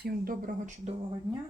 Всім доброго чудового дня.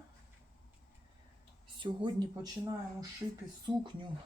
Сьогодні починаємо шити сукню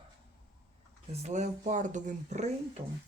з леопардовим принтом.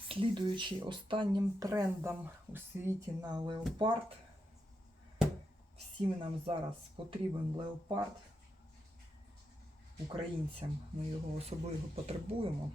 Слідуючи останнім трендам у світі на леопард. Всім нам зараз потрібен леопард. Українцям ми його особливо потребуємо.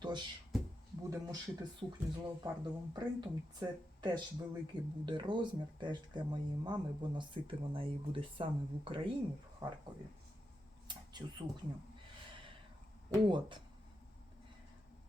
Тож будемо шити сукню з леопардовим принтом. Це теж великий буде розмір, теж для моєї мами, бо носити вона її буде саме в Україні, в Харкові, цю сукню. От.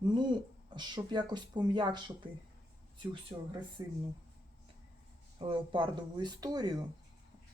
Ну, щоб якось пом'якшити цю всю агресивну леопардову історію.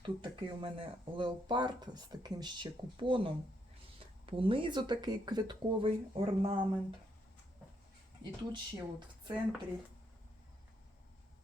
Тут такий у мене леопард з таким ще купоном. Понизу такий квітковий орнамент. І тут ще от в центрі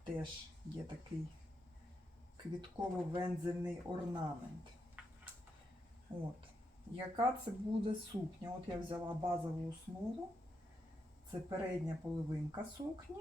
теж є такий квітково-вензельний орнамент. От. Яка це буде сукня? От я взяла базову основу. Це передня половинка сукні.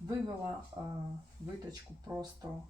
Вивела а, виточку просто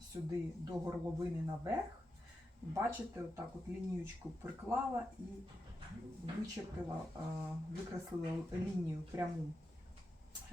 сюди до горловини наверх. Бачите, отак от лінієчку приклала і вичепила, а, викреслила лінію пряму.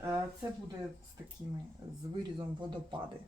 Е, Це буде з такими з вирізом водопади.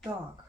Так,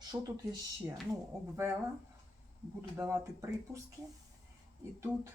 що тут є ще? Ну, обвела, буду давати припуски. І тут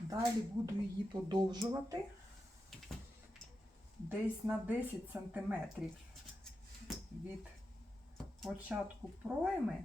далі буду її подовжувати десь на 10 см від початку пройми.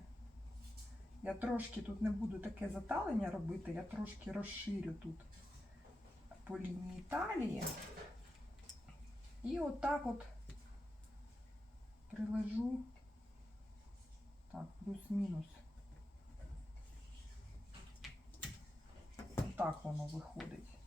Я трошки тут не буду таке заталення робити, я трошки розширю тут по лінії талії. І отак от прилежу, так, плюс-мінус. Так воно виходить.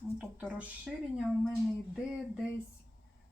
Ну, тобто розширення у мене йде десь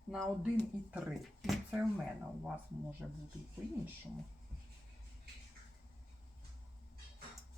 на 1,3. І це у мене у вас може бути по-іншому.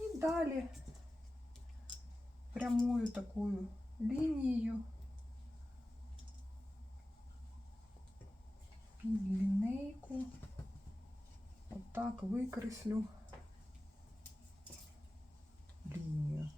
І далі прямою такою лінією під лінейку отак викреслю лінію.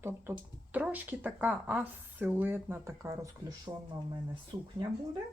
Тобто трошки така асилуетна, така розклюшона у мене сукня буде.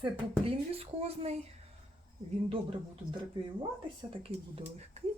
Це поплін віскозний. Він добре буде драпіюватися, такий буде легкий,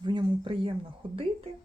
в ньому приємно ходити.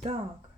Так,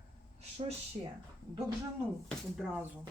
що ще? Довжину одразу.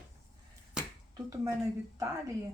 Тут у мене від талії,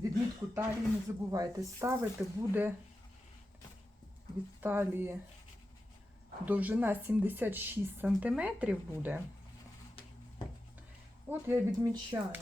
відмітку талії, не забувайте ставити, буде від талії довжина 76 см буде. От я відмічаю.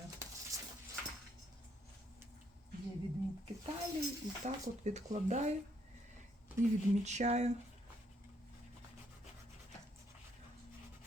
Є відмітки талії і так от відкладаю і відмічаю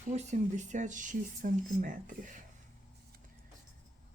по 76 сантиметрів.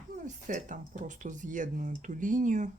Ну, і все там просто з'єдную ту лінію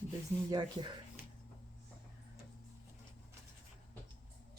без ніяких.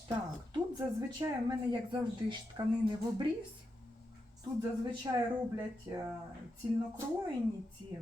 Так, тут зазвичай у мене, як завжди, тканини в обріз. Тут зазвичай роблять е, цільнокроєні ці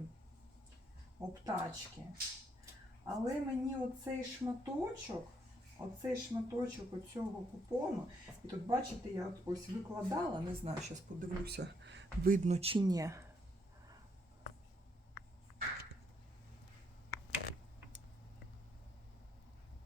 обтачки. Але мені оцей шматочок, оцей шматочок оцього купону, і тут, бачите, я ось викладала, не знаю, зараз подивлюся, видно чи ні.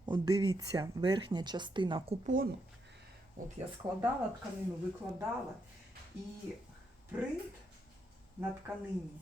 От дивіться, верхня частина купону. От я складала тканину, викладала. І принт на тканині,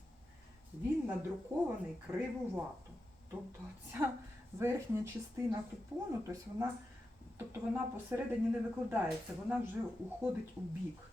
він надрукований кривувато. Тобто ця верхня частина купону, тобто вона, тобто вона посередині не викладається, вона вже уходить у бік.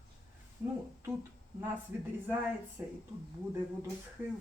Ну, Тут у нас відрізається і тут буде водосхил,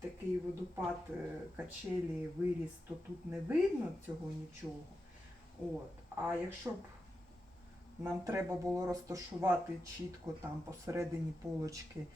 такий водопад е, качелі, виріс, то тут не видно цього нічого. От. А якщо б нам треба було розташувати чітко там посередині полочки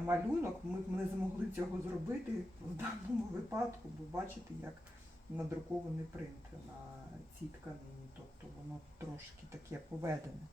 малюнок, ми б не змогли цього зробити в даному випадку, бо бачите, як надрукований принт на цій тканині. Тобто воно трошки таке поведене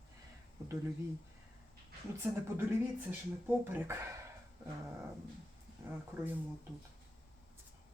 по дольовій. Ну це не по дольовій, це ж ми поперек е, е, кроємо тут.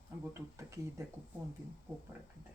Бо тут такий йде купон, він поперек йде.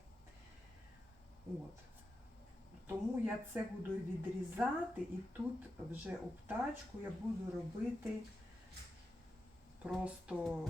От. Тому я це буду відрізати, і тут вже обтачку я буду робити просто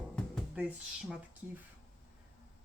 десь шматків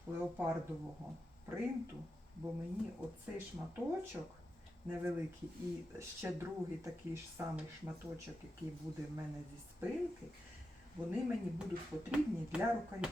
леопардового принту, бо мені оцей шматочок невеликий і ще другий такий ж самий шматочок, який буде в мене зі спинки, вони мені будуть потрібні для рукавів.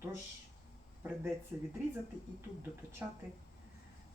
Тож прийдеться відрізати і тут доточати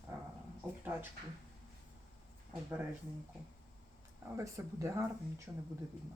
а, обтачку обережненько. Але все буде гарно, нічого не буде видно.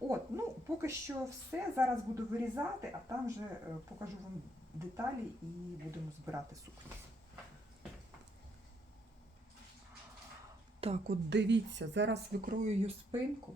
От, ну, поки що все. Зараз буду вирізати, а там вже е, покажу вам деталі і будемо збирати сукню. Так, от дивіться, зараз викроюю спинку.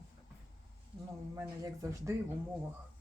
Ну, в мене, як завжди, в умовах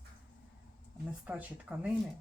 нестачі тканини.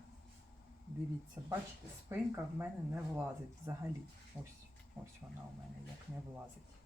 Дивіться, бачите, спинка в мене не влазить взагалі. Ось, ось вона у мене як не влазить.Ось.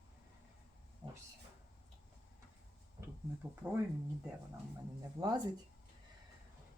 Тут не попрою, ніде вона в мене не влазить.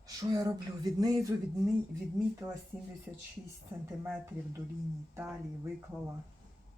Що я роблю? Віднизу відни- відмітила 76 см до лінії талії, виклала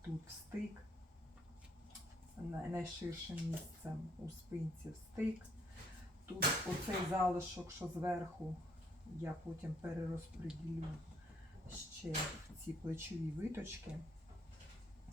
тут стик. Найширшим місцем у спинці стик. Тут оцей залишок, що зверху, я потім перерозподілю ще в ці плечові виточки.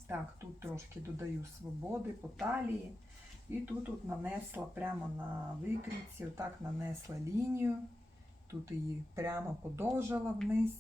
Так, тут трошки додаю свободи по талії. І тут от нанесла прямо на викрійці, отак нанесла лінію. Тут її прямо подовжила вниз,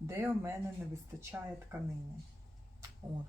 де у мене не вистачає тканини. От.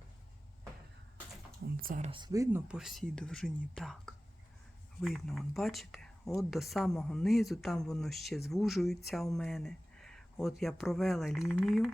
От зараз видно по всій довжині. Так. Видно, от бачите? От до самого низу, там воно ще звужується у мене. От я провела лінію.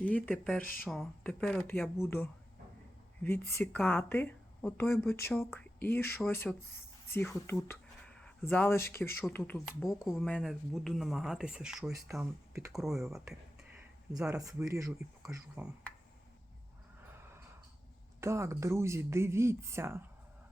І тепер що? Тепер от я буду відсікати отой бочок і щось от з цих отут залишків, що тут от збоку в мене, буду намагатися щось там підкроювати. Зараз виріжу і покажу вам. Так, друзі, дивіться.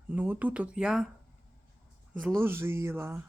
Ну, отут от я зложила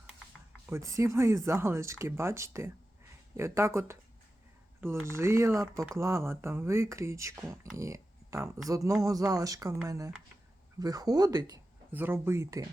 оці мої залишки, бачите? І отак от зложила, поклала там викрійку і там з одного залишка в мене виходить зробити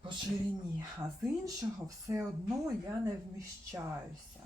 по ширині, а з іншого все одно я не вміщаюся.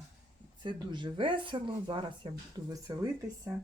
Це дуже весело. Зараз я буду веселитися.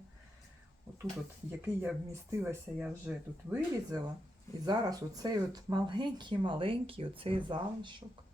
Отут, от, який я вмістилася, я вже тут вирізала. І зараз оцей от маленький-маленький оцей залишок.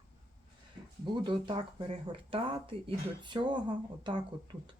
Буду отак перегортати і до цього, отак от тут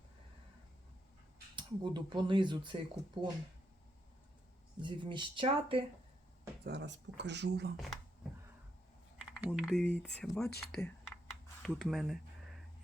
буду понизу цей купон зівміщати. Зараз покажу вам. От дивіться, бачите? Тут в мене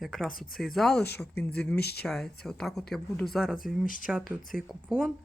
якраз оцей залишок, він зівміщається. Отак от я буду зараз вміщати оцей купон.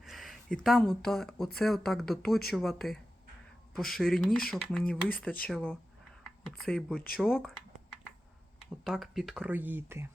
І там ота, оце отак доточувати по ширині, щоб мені вистачило оцей бочок отак підкроїти.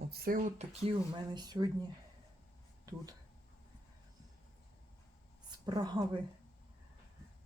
Оце от такі у мене сьогодні тут справи.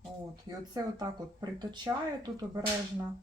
От. І оце отак от приточаю тут обережно.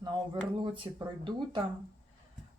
На оверлоці пройду там,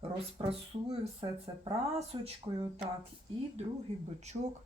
розпрасую все це прасочкою, так, і другий бочок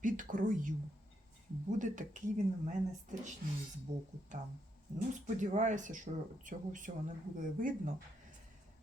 підкрою. Буде такий він у мене стачний збоку там. Ну, сподіваюся, що цього всього не буде видно,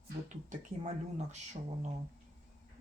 бо тут такий малюнок, що воно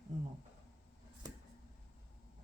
ну,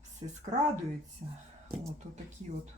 все скрадується. От отакі от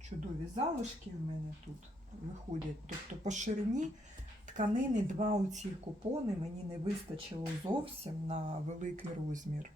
чудові залишки в мене тут виходять. Тобто по ширині тканини два оці купони мені не вистачило зовсім на великий розмір.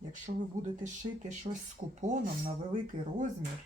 Якщо ви будете шити щось з купоном на великий розмір,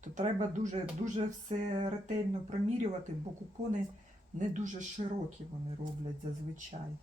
то треба дуже, дуже все ретельно промірювати, бо купони не дуже широкі вони роблять зазвичай.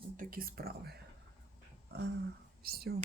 Ось такі справи. А, все.